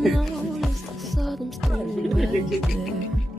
now it's the sudden storm.